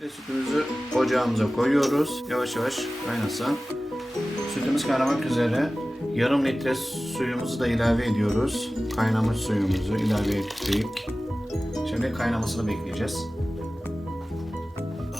Ve sütümüzü ocağımıza koyuyoruz. Yavaş yavaş kaynasın. Sütümüz kaynamak üzere. Yarım litre suyumuzu da ilave ediyoruz. Kaynamış suyumuzu ilave ettik. Şimdi kaynamasını bekleyeceğiz.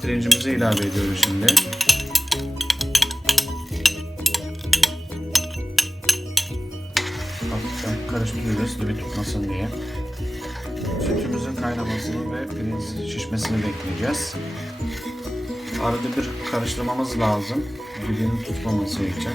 Pirincimizi ilave ediyoruz şimdi. Hafiften karıştırıyoruz dibi tutmasın diye. Sütümüzün kaynamasını ve pirincin şişmesini bekleyeceğiz. Arada bir karıştırmamız lazım. Dibinin tutmaması için.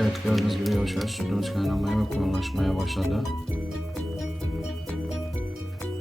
Evet gördüğünüz gibi yavaş yavaş sütümüz kaynamaya ve koyulaşmaya başladı.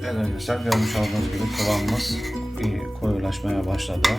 Evet arkadaşlar görmüş olduğunuz gibi kıvamımız iyi koyulaşmaya başladı.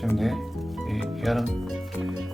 Şimdi yarım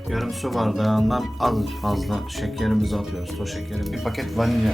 yarım su bardağından az fazla şekerimizi atıyoruz. O şekeri bir paket vanilya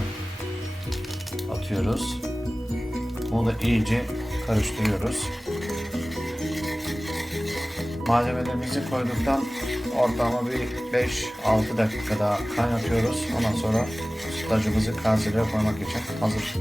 atıyoruz. Bunu da iyice karıştırıyoruz. Malzemelerimizi koyduktan ortalama bir 5-6 dakika daha kaynatıyoruz. Ondan sonra sütlacımızı kaselere koymak için hazır.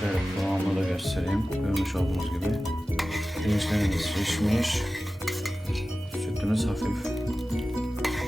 Şöyle kıvamını da göstereyim. Görmüş olduğunuz gibi. Pirinçlerimiz şişmiş. Sütümüz hafif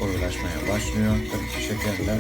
koyulaşmaya başlıyor. Tabii ki şekerler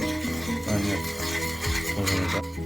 önce tozunu da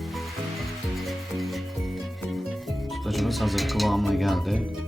Sütlacımız hazır kıvamına geldi.